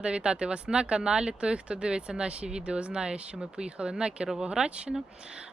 Рада вітати вас на каналі. Той, хто дивиться наші відео, знає, що ми поїхали на Кіровоградщину,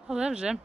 але вже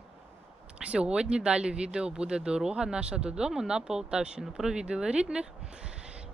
сьогодні далі відео буде дорога наша додому на Полтавщину. Провідали рідних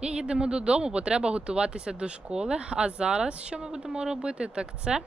і їдемо додому, бо треба готуватися до школи. А зараз що ми будемо робити? Так це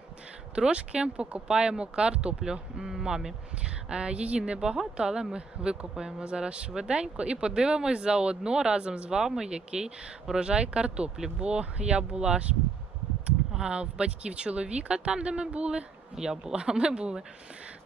трошки покопаємо картоплю мамі. Е, Її небагато, але ми викопаємо зараз швиденько і подивимось заодно разом з вами, який врожай картоплі. Бо я була ж в батьків чоловіка, там, де ми були. Я була, ми були.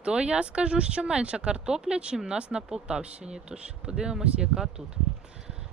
То я скажу, що менша картопля, чим в нас на Полтавщині. Тож подивимось, яка тут.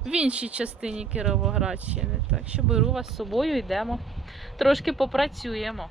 В іншій частині Кіровоградщини. Так що беру вас з собою, йдемо. Трошки попрацюємо.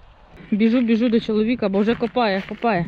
Біжу, біжу до чоловіка, бо вже копає, копає.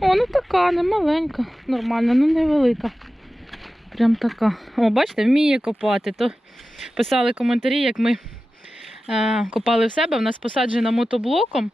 О, ну така, не маленька, нормальна, ну невелика. Прям така. О, бачите, вміє копати. То писали коментарі, як ми е, копали в себе, в нас посаджена мотоблоком,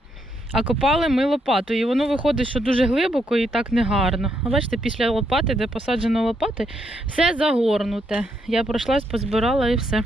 а копали ми лопатою. І воно виходить, що дуже глибоко і так негарно. А бачите, після лопати, де посаджено лопати, все загорнуте. Я пройшлась, позбирала і все.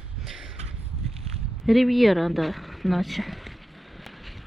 Рів'єра, да, наче.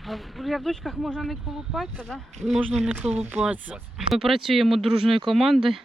А в рядочках можна не колупатися, да? Можна не колупатися. Ми працюємо дружною командою.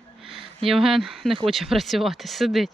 Євген не хоче працювати, сидить.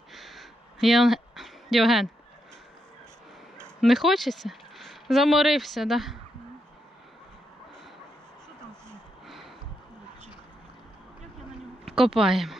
Євген. Не хочеться? Заморився, так? Да? Що там? хлопчик? Як я на нього? Копаємо.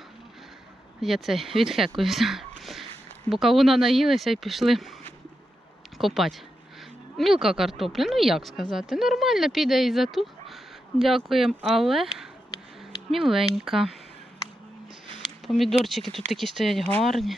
Я цей відхекуюся. Бо кавуна наїлися і пішли копати. Мілка картопля, ну як сказати. Нормально піде і за ту. Дякуємо, але міленька. Помідорчики тут такі стоять гарні.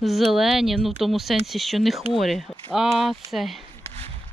Зелені, ну в тому сенсі, що не хворі. А цей.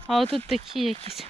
А отут такі якісь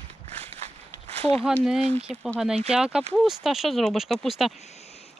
поганенькі, поганенькі. А капуста, що зробиш? Капуста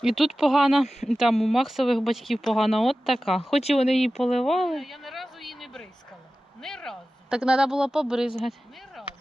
і тут погана, і там у Максових батьків погана. От така. Хоч і вони її поливали. Я ні разу її не бризкала. Ні разу. Так треба було побризгати. Ні разу.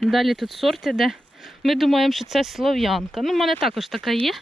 Далі тут сорт іде. Ми думаємо, що це слов'янка. Ну, в мене також така є,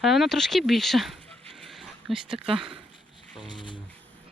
але вона трошки більша. Ось така.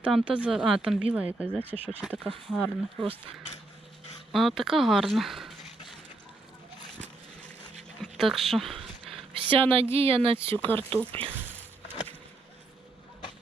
Там та за... А, там біла якась, да, чи що, чи така гарна просто. А така гарна. Так що вся надія на цю картоплю.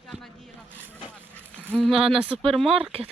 Ця надія на супермаркет. А на супермаркет.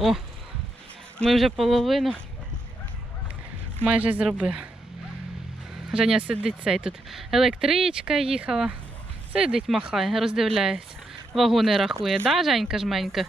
О, ми вже половину майже зробили. Женя сидить цей тут. Електричка їхала. Сидить, махає, роздивляється. Вагони рахує, да, Женька жменька?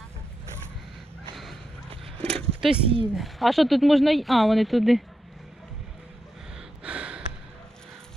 Хтось їде. А що тут можна? А, вони туди.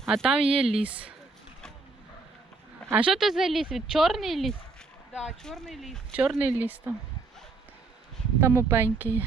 А там є ліс. А що це за ліс? Від чорний ліс? Да, чорний ліс. Чорний ліс там. Там опеньки є.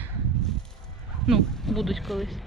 Ну, будуть колись.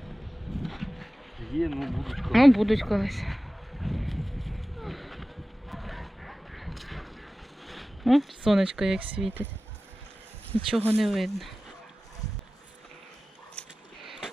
Є, ну будуть коли. Ну, будуть колись. О, сонечко як світить. Нічого не видно.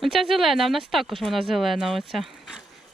Оця зелена, в нас також вона зелена, оця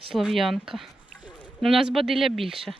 слов'янка. Ну, у нас бадиля більше.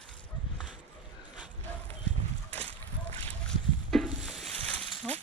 Оп.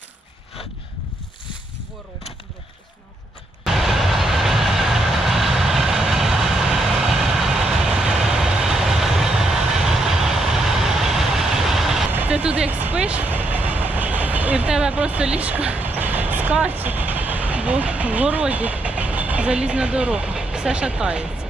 Ворог. дроб 16. Ти тут як спиш, і в тебе просто ліжко скаче, бо в городі залізна дорога, все шатається.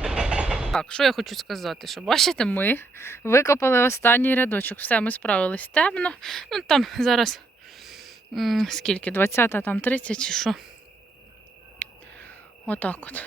Так, що я хочу сказати, що бачите, ми викопали останній рядочок. Все, ми справились темно. Ну там зараз скільки? 20, там 30 чи що. Отак от.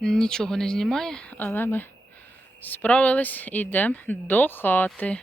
Нічого не знімає, але ми справились і йдемо до хати.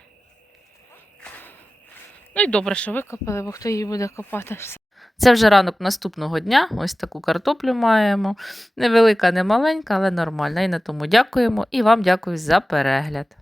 Ну і добре, що викопали, бо хто її буде копати. Все. Це вже ранок наступного дня. Ось таку картоплю маємо. Невелика, не маленька, але нормальна. І на тому дякуємо. І вам дякую за перегляд.